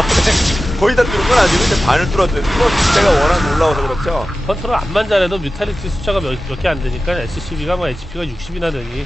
거의 다 뚫은 건 아니고 근데 반을 뚫었어요. 뚫었을 때가 워낙 올라와서 그렇죠. 컨트롤 안만 잘해도 뮤탈리티 숫자가 몇 개 안 되니까 SCB가 뭐 HP가 60이나 되니,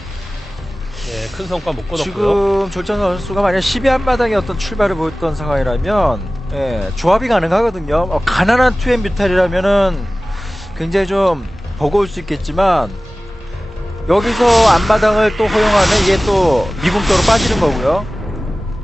예, 큰 성과 못 거뒀고요. 지금 졸전 선수가 만약 12한 마당의 어떤 출발을 보였던 상황이라면 예, 조합이 가능하거든요. 어, 가난한 투앤 뮤탈이라면은 굉장히 좀 버거울 수 있겠지만 여기서 앞마당을 또 허용하면 이게 또 미궁으로 빠지는 거고요.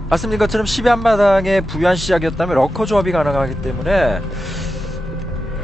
말씀드린 것처럼 12앞마당의 부유한 시작이었다면 러커 조합이 가능하기 때문에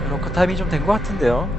러커 타이밍이 좀 된 것 같은데요.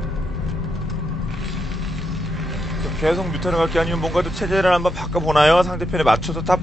계속 뮤탈을 갈게 아니면 뭔가 또 체제를 한번 바꿔보나요? 상대편에 맞춰서 탑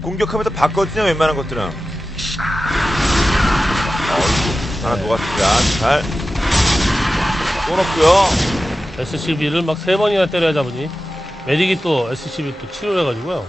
공격하면서 바꿔주냐 웬만한 것들은. 어, 이거 하나 녹았습니다. 잘. 또 넣고요. SCB를 막 세 번이나 때려야 잡으니, 메딕이 또 SCB 또 치료를 해가지고요.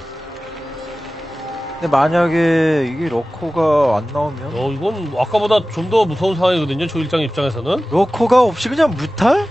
근데 만약에 이게 러커가 안 나오면 어, 이건 아까보다 좀 더 무서운 상황이거든요, 조일장 입장에서는. 러커가 없이 그냥 뮤탈?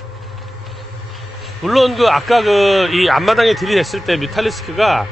물론 그 아까 그 이 앞마당에 들이댔을 때 뮤탈리스크가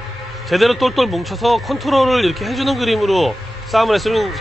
제대로 똘똘 뭉쳐서 컨트롤을 이렇게 해주는 그림으로 싸움을 했으면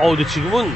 어 근데 지금은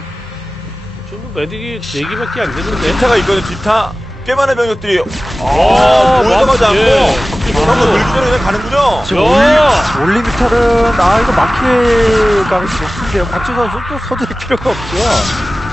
지금 매딕이 4개밖에 안 되는데 뒤타가 있거든요. 뒤타. 꽤 많은 병력들이. 아, 아, 보이자마자 않고. 예. 방금 물기 전에 그냥 가는군요. 지금 야! 올리, 올리 뮤탈은 아 이거 막힐 가능성이 높은데요. 박주 선수 또 서둘릴 필요가 없죠.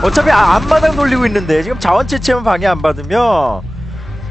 어차피 아, 앞마당 돌리고 있는데 지금 자원 채취만 방해 안 받으면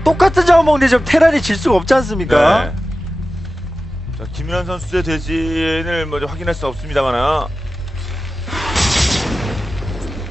똑같은 자원 먹는데 지금 테란이 질 수가 없지 않습니까? 네. 자, 김윤환 선수의 대진을 먼저 확인할 수 없습니다만은.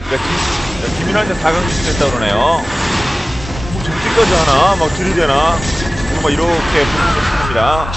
네, 김, 네, 김윤환 이제 4강 진출했다 그러네요. 뭐 저기까지 하나? 막 들이대나? 그리고 막 이렇게 분석합니다.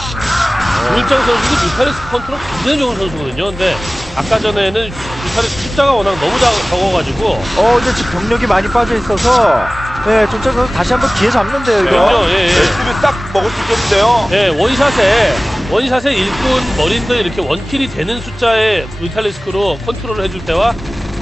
조일장 선수도 뮤탈리스크 컨트롤 굉장히 좋은 선수거든요 근데 아까 전에는 뮤탈리스크 숫자가 워낙 너무 작- 적어가지고 어 근데 지금 병력이 많이 빠져 있어서 네, 존재 선수 다시 한번 기회 잡는데요 이거. 그렇죠 예, 예. SB 딱 먹을 수 있겠는데요. 예, 원샷에 원샷에 일꾼 머린들 이렇게 원킬이 되는 숫자의 뮤탈리스크로 컨트롤을 해줄 때와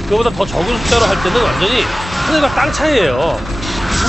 그거보다 더 적은 숫자로 할 때는 완전히 하늘과 땅 차이예요.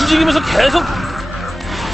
움직이면서 계속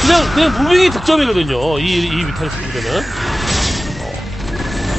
그냥 그냥 무빙이 득점이거든요. 이, 이 뮤탈리스크 부대는.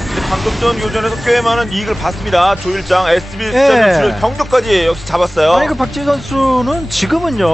근데 방금 전 교전에서 꽤 많은 이익을 봤습니다. 조일장, SB 예. 병력까지 역시 잡았어요. 아니 그 박지수 선수는 지금은요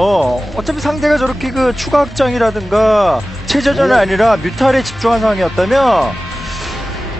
어차피 상대가 저렇게 그 추가 확장이라든가 체제전이 아니라 뮤탈에 집중한 상황이었다면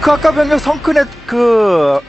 그 아까 병력 성큰에 그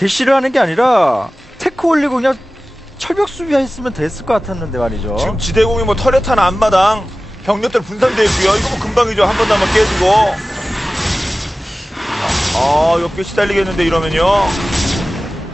대시를 하는 게 아니라 테크 올리고 그냥 철벽 수비했으면 됐을 것 같았는데 말이죠. 지금 지대공이 뭐 터렛 하나 앞마당 병력들 분산되어 있고요. 이거 뭐 금방이죠. 한번더 한번 깨지고. 아, 옆에 시달리겠는데 이러면요.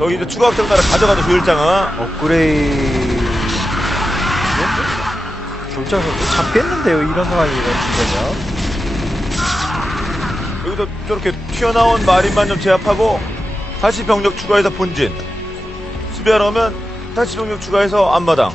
여기 이제 추가 확장 따라 가져가죠, 조일장은. 업그레이드 졸장 선수 잡겠는데요 이런 상황이면 진짜면 여기서 저렇게 튀어나온 마린만 좀 제압하고 다시 병력 추가해서 본진 수비하러 오면 다시 병력 추가해서 앞마당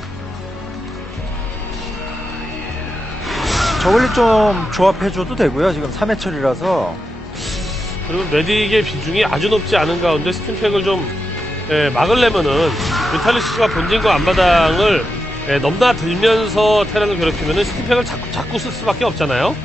저걸리 좀 조합해줘도 되고요. 지금 3회철이라서 그리고 메딕의 비중이 아주 높지 않은 가운데 스팀팩을 좀 예, 막으려면은 뮤탈리스가 본진과 앞마당을 예, 넘나들면서 테란을 괴롭히면은 스팀팩을 자꾸, 자꾸 쓸 수밖에 없잖아요.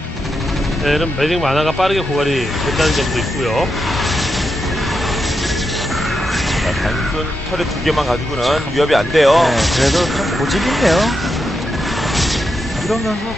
예, 그럼 메딕 만화가 빠르게 고갈이 된다는 점도 있고요. 자, 단순 털에 두 개만 가지고는 위협이 안 돼요 네, 그래도 좀 고집이 있네요. 이러면서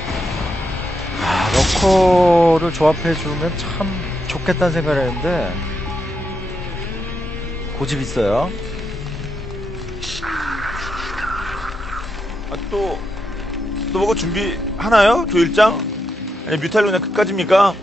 아, 러커를 조합해주면 참 좋겠다는 생각을 했는데 고집 있어요. 아, 또, 또 뭐가 준비 하나요? 조일장? 아니, 뮤탈로 그냥 끝까지입니까?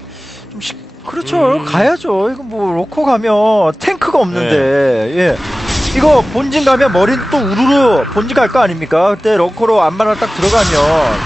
좀 시- 그렇죠. 음. 가야죠. 이거 뭐 러커 가면 탱크가 없는데 예. 이거 본진 가면 머리는 또 우르르 본진 갈 거 아닙니까? 그때 러커로 앞마당 딱 들어가면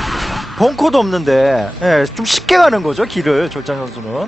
벙커도 없는데 예, 좀 쉽게 가는 거죠 길을 조일장 선수는.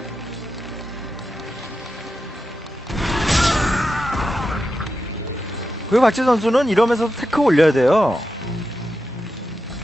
그리고 박지수 선수는 이러면서 테크 올려야 돼요.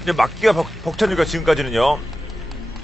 이제 막기가 벅, 벅차니까 지금까지는요.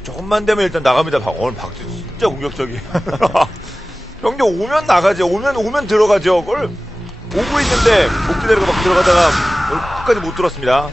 조금만 되면 일단 나갑니다. 박, 오늘 박지수 진짜 공격적이에요. 병력 오면 나가죠. 오면, 오면 들어가죠. 그걸 오고 있는데 목기대로가 막 들어가다가 끝까지 못 들었습니다.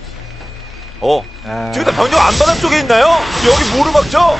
어. 아, 지금 다 병력 안바닥 쪽에 있나요? 여기 뭐를 막죠?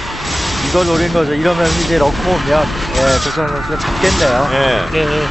이걸 노린 거죠. 이러면서 이제 러커 오면 예, 졸장 선수가 잡겠네요. 예. 예, 예.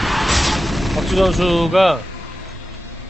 박주 선수가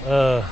어,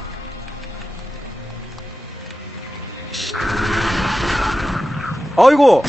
아이고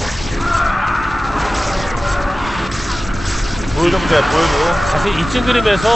보여줘, 보여줘. 보여줘. 사실 이쯤 그림에서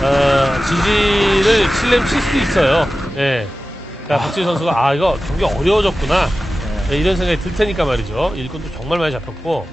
어, 지지를 칠렘 칠 수도 있어요. 예. 그러니까 박지 선수가 아 이거 경기 어려워졌구나 예, 이런 생각이 들 테니까 말이죠. 일꾼도 정말 많이 잡혔고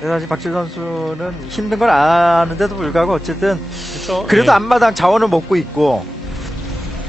사실 박질 선수는 힘든 걸 아는데도 불구하고 어쨌든 그렇죠. 그래도 예. 앞마당 자원을 먹고 있고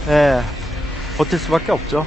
예 버틸 수밖에 없죠.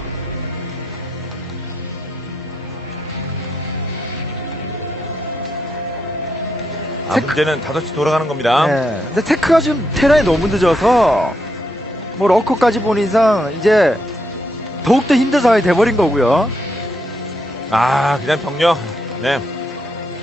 아, 문제는 5시 돌아가는 겁니다. 예. 근데 테크가 지금 테란이 너무 늦어서 뭐 러커까지 본 이상 이제 더욱더 힘든 상황이 돼버린 거고요. 아, 그냥 병력. 네.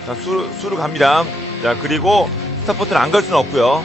자, 수, 수로 갑니다. 자, 그리고 스타포트는 안 갈 수는 없고요.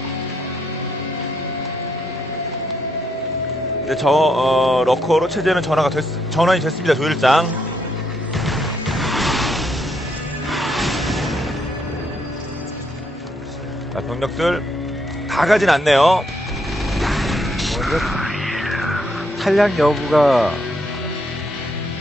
근데 저, 어, 러커로 체제는 전화가 됐, 전환이 됐습니다, 조일장. 자, 병력들 다 가진 않네요. 탄약 여부가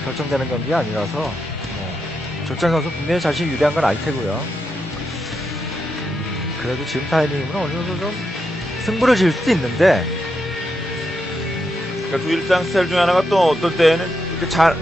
결정되는 경기가 아니라서 뭐, 졸장 선수 분명히 자신이 유리한 건 알 테고요. 그래도 지금 타이밍으로 어느 정도 좀 승부를 질 수도 있는데 그러니까 조일장 스타일 중에 하나가 또 어떨 때는 이렇게 잘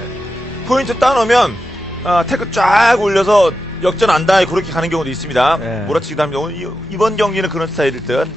포인트 따놓으면 아, 태클 쫙 올려서 역전 안다 그렇게 가는 경우도 있습니다. 네. 몰아치기도 하는 경우 이- 이번 경기는 그런 스타일일 듯.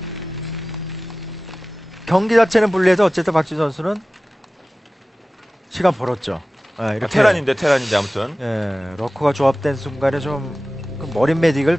경기 자체는 불리해서 어쨌든 박지 선수는 시간 벌었죠. 아, 이렇게 테란인데 테란인데 아무튼 예, 러커가 조합된 순간에 좀그 머린 메딕을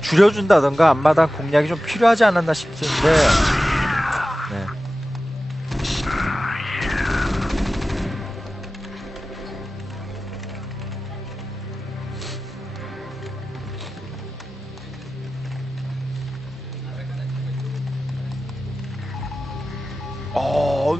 줄여준다던가 앞마당 공략이 좀 필요하지 않았나 싶은데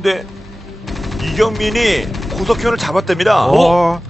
근데 이경민이 고석현을 잡았답니다. 어,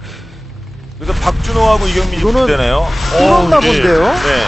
그래서 박준오하고 이경민이 이거는- 되네요. 어, 예. 본데요? 네.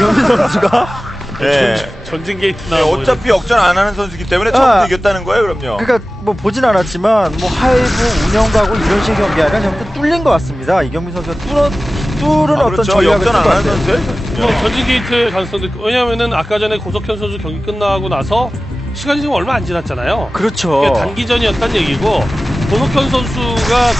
이경민 선수가 네. 전진 게이트 네, 나오고 어차피 역전 안 하는 선수이기 때문에 처음부터 아. 이겼다는 거예요, 그럼요. 그러니까 뭐 보진 않았지만 뭐 하이브 운영가고 이런 식의 경기 아니라 전부 뚫린 것 같습니다. 이경민 선수가 뚫어 뚫은 아, 어떤 그렇죠. 전략을 역전 안 하는. 선수예요. 뭐 전진 게이트의 가능성도 있고 왜냐면은 아까 전에 고석현 선수 경기 끝나고 나서 시간이 지금 얼마 안 지났잖아요. 그렇죠. 단기전이었단 얘기고 고석현 선수가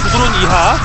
구드론 이하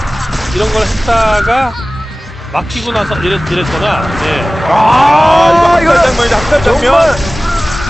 이런 걸 했다가 막히고 나서 이랬, 이랬거나 예. 아, 이거 학살 장면이다, 학살 장면.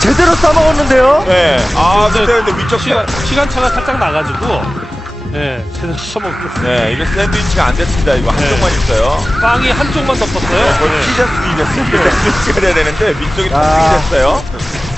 제대로 싸먹었는데요. 네. 아, 근데 그때 근데 위쪽 시간, 시간차가 살짝 나가지고 예, 제대로 써먹고 네, 이게 샌드위치가 안 됐습니다. 이거 한쪽만 있어요. 빵이 한쪽만 덮었어요. 거의 네. 피자 수준이 됐어요. 이게 샌드위치가 돼야 되는데 위쪽이 아. 토핑이 됐어요.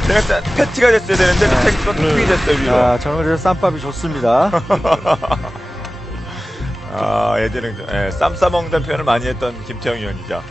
제가 짜- 패티가 됐어야 되는데 밑에 건 토핑이 됐어요 위로. 아, 저는 그래서 쌈밥이 좋습니다. 아 예전에 예, 쌈 싸먹는다는 표현을 많이 했던 김태형 의원이죠.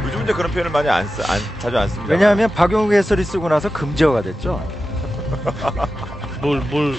예. 요즘 이제 그런 표현을 많이 안, 쓰, 안 자주 안 씁니다. 왜냐하면 박용욱 해설이 쓰고 나서 금지어가 됐죠. 뭘, 뭘.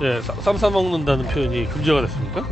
예, 쌈- 쌈 싸먹는다는 표현이 금지가 됐습니까?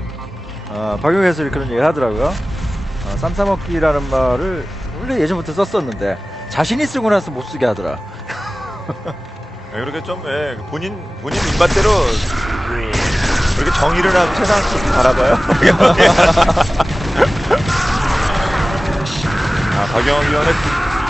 아, 박용욱 해설이 그런 얘기를 하더라고요. 아, 쌈 싸먹기라는 말을 원래 예전부터 썼었는데 자신이 쓰고 나서 못 쓰게 하더라. 예, 그렇게 좀 예, 본인 본인 입맛대로 그, 그렇게 정의를 하고 세상을 좀 바라봐요. 아, 박영욱 위원의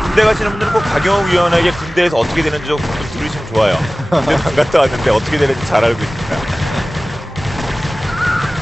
군대 가시는 분들은 꼭 박영욱 위원에게 군대에서 어떻게 되는지 좀 들으시면 좋아요. 군대 안 갔다 왔는데 어떻게 되는지 잘 알고 있습니다.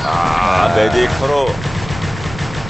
아, 메딕 서로.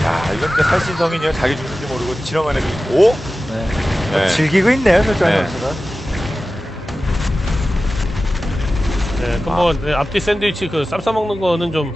야, 이건 진짜 살신성인이요. 자기 죽는지 모르고 지렁안에 그- 오? 네. 네. 즐기고 있네요, 설정 네. 선수는. 예, 그 뭐, 예, 앞뒤 샌드위치 그 쌈 싸 먹는 거는 좀,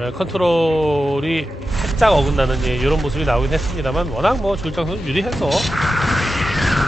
예, 컨트롤이 살짝 어긋나는 예, 이런 모습이 나오긴 했습니다만, 워낙 뭐, 조일장 선수 유리해서,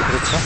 그렇죠.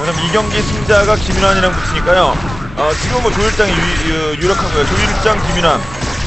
오늘 이 경기 승자가 김윤환이랑 붙으니까요. 어, 지금 뭐 조일장이 유, 유, 유력한 거예요. 조일장, 김윤환,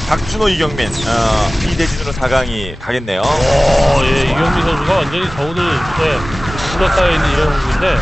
박준호, 이경민. 어, 이 대진으로 4강이 가겠네요. 어, 예, 이경민 선수가 완전히 저우들, 예, 둘러싸여 있는 이런 모습인데,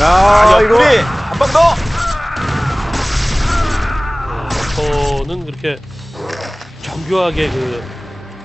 야, 아, 이거. 옆구리 한방 더! 저는 그렇게 정교하게 그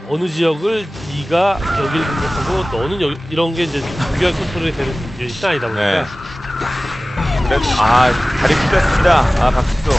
어느 지역을 네가 여기를 공격하고 너는 여기 이런 게 이제 정교하게 컨트롤이 되는 유닛이 아니다 보니까 네. 그래도, 아, 다리 풀렸습니다. 아, 박지수.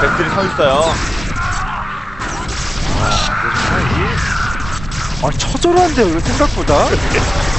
백들이 서 있어요. 아, 처절한데요, 이거 생각보다.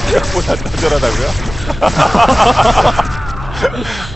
생각보다 처절하다고요?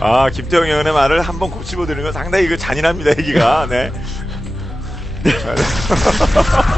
아, 김태형 의원의 말을 한번 곱씹어 드리는 건 상당히 그 잔인합니다, 얘기가. 네.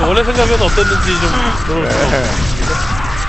원래 생각은 어땠는지 좀 들어볼 수 네.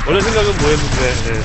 원래 생각은 뭐였는데 예.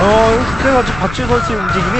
어, 그래가지고 박지우 선수의 움직임이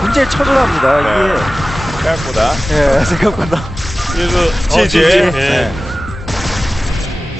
굉장히 처절합니다. 네. 이게. 생각보다. 예, 생각보다. 그 지지. 지지. 네.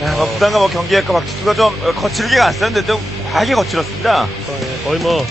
예. 자, 뭐 부담과 뭐 경기했고 박지수가 좀 어, 거칠게 갔었는데 좀 과하게 거칠었습니다. 어, 예. 거의 뭐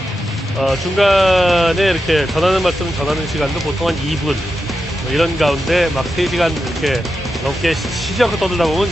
어, 중간에 이렇게 전하는 말씀 전하는 시간도 보통 한 2분 뭐 이런 가운데 막 3시간 이렇게 넘게 않고 떠들다 보면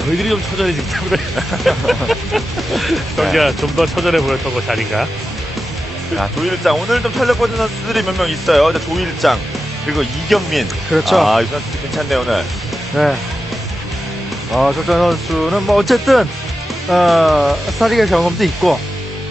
저희들이 좀 처절해지기 때문에 경기가 좀더 처절해 보였던 것이 아닌가 자, 조일장 오늘 좀 탄력 받은 선수들이 몇 명 있어요. 자, 조일장 그리고 이경민. 그렇죠. 아, 이 선수들 괜찮네 오늘. 네. 어, 조정 선수는 뭐 어쨌든, 어, 스타리그 경험도 있고,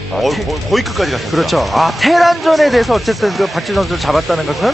아, 어, 테- 거, 거의 끝까지 갔어요. 그렇죠. 아, 테란전에 대해서 어쨌든 그 박지우 선수를 잡았다는 것은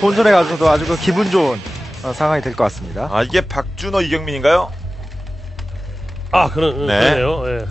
본선에 가서도 아주 그 기분 좋은 어, 상황이 될 것 같습니다. 아, 이게 박준호 이경민인가요? 아 그런 네. 그러네요 예.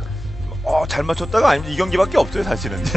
어, 잘 맞췄다가 아니면 이 경기밖에 없어요, 사실은.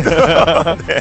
네.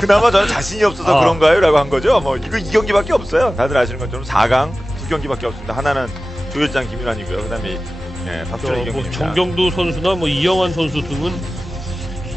그나마 저는 자신이 없어서 아. 그런가요? 라고 한 거죠. 뭐, 이거 이 경기밖에 없어요. 다들 아시는 것처럼 4강 두 경기밖에 없습니다. 하나는 조일장 김윤환이고요. 그 다음에, 예, 저 박준호 뭐 이경민입니다. 정경두 선수나 뭐 이영환 선수 등은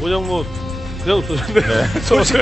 그냥 뭐 그냥 쏘는데 네, 소식,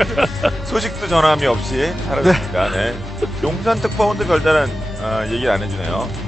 소식도 전함이 없이 사라졌습니다. 네. 용산 특파원도 별다른 어, 얘기를 안 해주네요.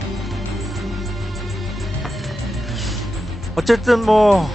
어쨌든 뭐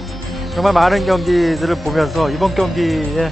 정말 많은 경기들을 보면서 이번 경기의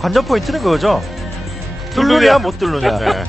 관전 포인트는 그거죠. 뚫느냐 못 뚫느냐. 네.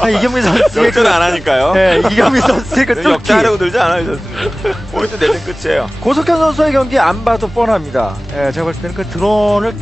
아, 이경민 선수의 역전 안 하니까요. 네, 이경민 선수의 그 네, 뚫기. 역전하려고 들지 않아요, 이 선수는. 포인트 내면 끝이에요. 고석현 선수의 경기 안 봐도 뻔합니다. 예, 제가 봤을 때는 그 드론을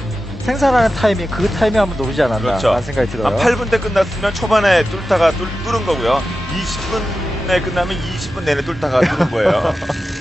생산하는 타이밍, 그 타이밍 한번 노리지 않았나 그렇죠. 라는 생각이 들어요. 한 8분 때 끝났으면 초반에 뚫다가 뚫, 뚫은 거고요. 20분에 끝나면 20분 내내 뚫다가 뚫은 거예요.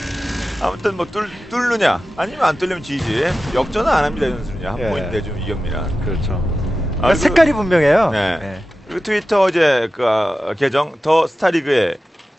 아무튼 뭐 뚫, 뚫느냐 아니면 안 뚫리면 GG. 역전은 안 합니다, 이 선수는요. 한 예. 포인트 내주면 이깁니다. 그렇죠. 아, 그러니까 색깔이 분명해요. 네. 예. 그리고 트위터 이제 그 아, 계정 더 스타리그에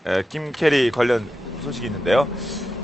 에, 김캐리 관련 소식이 있는데요.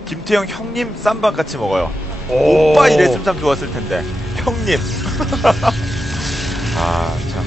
김태형 형님 쌈밥 같이 먹어요. 오. 오빠 이랬으면 참 좋았을 텐데 형님. 아 참.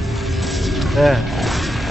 네.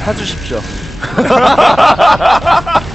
사주십시오.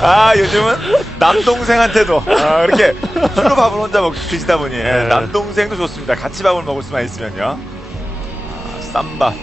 아 요즘은 남동생한테도 아, 이렇게 술로 밥을 혼자 먹 드시다 보니 예, 네. 남동생도 좋습니다. 같이 밥을 먹을 수만 있으면요. 아, 쌈밥.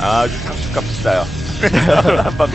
아주 상식값 비싸요. 쌈밥.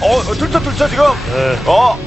어, 어, 뚫쳐 뚫쳐 지금. 예. 어,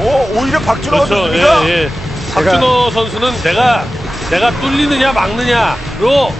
어 오히려 박준호가 그렇죠. 좋습니다. 예, 예. 박준호 선수는 내가 내가 뚫리느냐 막느냐로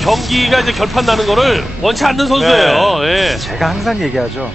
경기가 이제 결판 나는 거를 원치 않는 선수예요. 네. 예. 제가 항상 얘기하죠.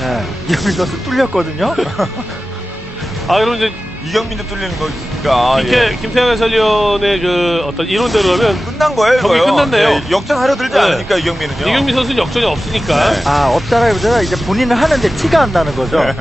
네, 이영민 선수 뚫렸거든요. 아 그럼 이제 이경민도 뚫리는 거니까. 아, 이렇게 예. 김태형 해설위원의 그 어떤 이론대로라면 끝난 거예요. 경기 이거요. 끝났네요. 예, 역전하려 들지 네. 않으니까 이경민은요. 이경민 선수는 역전이 없으니까 네. 아 없다라기보다 이제 본인은 하는데 티가 안 나는 거죠. 네.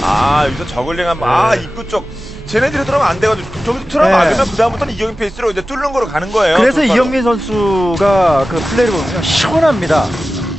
아 여기서 저글링 하면 아 네. 입구 쪽 쟤네들이 들어가면 안 돼가지고 저기 들어가면 네. 안 되면 그 다음부터는 이경민 페이스로 이제 뚫는 거로 가는 거예요. 그래서. 이경민 선수가 그 플레이를 보면 시원합니다.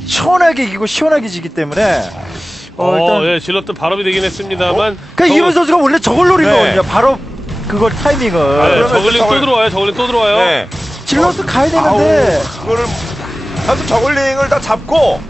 시원하게 이기고 시원하게 지기 때문에 어, 어, 일단 예, 질럿도 발업이 되긴 했습니다만 그러니까 저거- 이문 선수가 원래 저걸 노린 네. 거거든요. 바로 그걸 타이밍을 아, 그러면 저글링 저걸- 또 들어와요. 저글링 또 들어와요. 네. 질러서 가야 되는데 아우, 그거를 아무튼 저글링을 다 잡고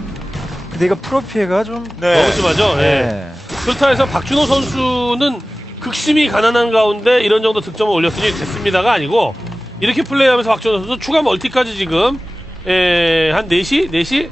근데 이거 프로피해가 좀 네. 너무 심하죠. 예. 네. 그렇다 해서 박준호 선수는 극심히 가난한 가운데 이런 정도 득점을 올렸으니 됐습니다가 아니고 이렇게 플레이하면서 박준호 선수 추가 멀티까지 지금 예, 한 4시? 4시?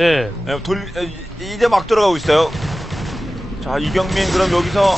예. 네, 돌 에, 이제 막 들어가고 있어요. 자 이경민 그럼 여기서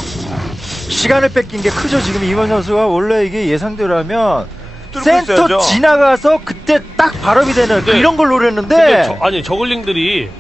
시간을 뺏긴 게 크죠. 지금 이경민 선수가 원래 이게 예상대로라면 뚫고 센터 있어야죠. 지나가서 그때 딱 발업이 되는 네. 이런 걸 노렸는데 저, 아니 저글링들이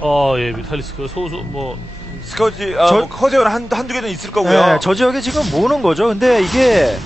어, 예, 뮤탈리스크 소수 뭐 스커지 아, 저- 뭐 커세어는 한 한두 개는 있을 거고요. 네, 저 지역에 지금 모으는 거죠. 근데 이게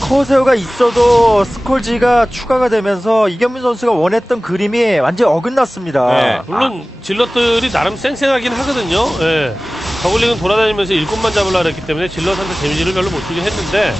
커세어가 있어도 스커지가 추가가 되면서 이경민 선수가 원했던 그림이 완전히 어긋났습니다. 네. 물론 질럿들이 나름 쌩쌩하긴 하거든요. 예. 저글링은 돌아다니면서 일꾼만 잡으려고 했기 때문에 질럿한테 데미지를 별로 못 주긴 했는데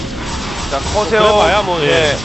자 커세어 그래봐야 뭐, 예.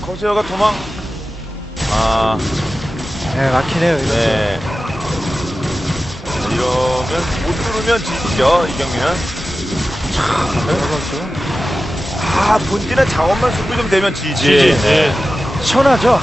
커세어가 도망 아 네, 막히네요. 이거. 네. 이러면 못 누르면 지죠 이경민은. 선수. 아 본진의 자원만 승부 좀 되면 지지. 지지. 예. 시원하죠?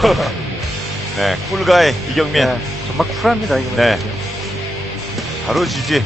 네 쿨가의 이경민. 네, 정말 쿨합니다. 이거. 네. 바로 지지.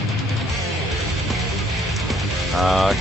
아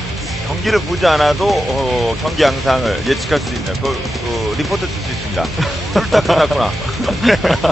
경기를 보지 않아도 어, 경기 양상을 예측할 수 있는 그, 그 리포트 쓸 수 있습니다. 둘다 끝났구나.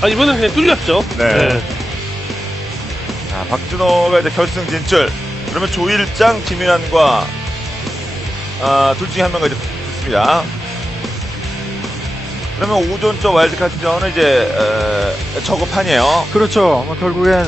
아, 이번엔 그냥 뚫렸죠. 네. 예. 자, 박준호가 이제 결승 진출. 그러면 조일장, 김윤환과 아, 둘 중에 한 명가 이제 붙습니다. 그러면 오존쪽 와일드카드전은 이제 에, 저그판이에요. 그렇죠. 뭐 결국엔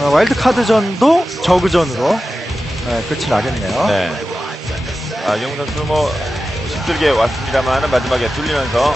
어, 와일드 카드전도 저그전으로 네, 끝이 나겠네요. 네. 아, 이경민 선수 뭐 힘들게 왔습니다만은 마지막에 뚫리면서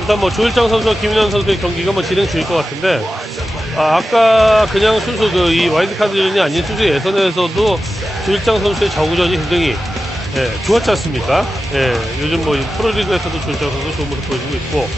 일단 뭐 조일장 선수와 김윤환 선수의 경기가 뭐 진행 중일 것 같은데 아, 아까 그냥 순수 그 이 와일드카드전이 아닌 순수 예선에서도 조일장 선수의 저구전이 굉장히 예, 좋았지 않습니까? 예, 요즘 뭐 프로리그에서도 조일장 선수 좋은 모습 보여주고 있고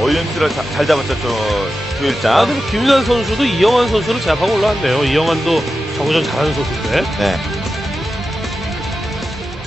어이언스를 자- 잘 잡았죠, 저 아, 조일장. 근데 김윤환 선수도 이영환 선수를 제압하고 올라왔네요. 이영환도 저구전 잘하는 선수인데 네.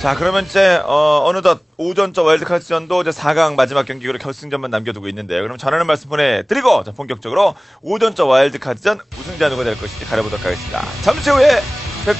자, 그러면 이제 어, 어느덧 오전적 와일드카드전도 이제 4강 마지막 경기로 결승전만 남겨두고 있는데요. 그럼 전하는 말씀 보내드리고 자, 본격적으로 오전적 와일드카드전 우승자 누가 될 것인지 가려보도록 하겠습니다. 잠시 후에 뵙,